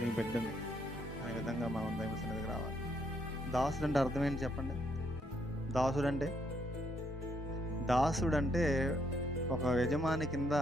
నీ బిడ్డని అనే విధంగా మనం దైవ సన్నిధికి రావాలి. దాసుడు అంటే అర్థం ఏంటి చెప్పండి? దాసుడు అంటే దాసుడు అంటే ఒక యజమాని కింద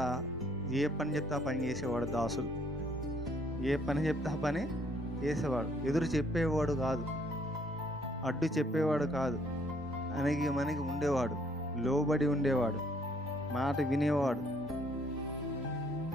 ఏ పని చెప్తే ఆ పని చేసేవాడు దాసుడు. ఏ పని చెప్తే ఆ పని చేసేవాడు. ఎదురు చెప్పేవాడు కాదు. అడ్డు చెప్పేవాడు కాదు. అణిగి మనకి ఉండేవాడు. లోబడి ఉండేవాడు. మాట వినేవాడు.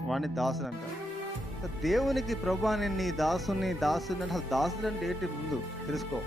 వాడిని దాసుడు అంటారు దేవునికి ప్రభా నేను నీ దాసుని దాసుని అంటే అసలు దాసుడు అంటే ఏంటి ముందు? తెలుసుకో.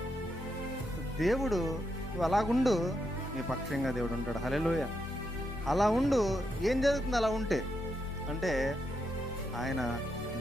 దేవుడు నువ్వు అలాగుండు నీ పక్షంగా దేవుడు ఉంటాడు. హలెలోయ అలా ఉండు ఏం జరుగుతుంది అలా ఉంటే? అంటే ఆయన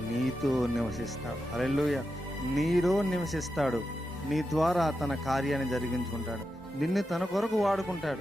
నీతో నివసిస్తాడు. హలెలోయ నీలో నివసిస్తాడు. నీ ద్వారా తన కార్యాన్ని జరిగించుకుంటాడు. నిన్ను తన కొరకు వాడుకుంటాడు.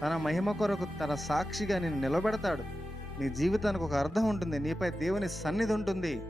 తన మహిమ కొరకు తన సాక్షిగా నిన్ను నిలబెడతాడు. నీ జీవితానికి ఒక అర్థం ఉంటుంది. నీపై దేవుని సన్నిధి ఉంటుంది.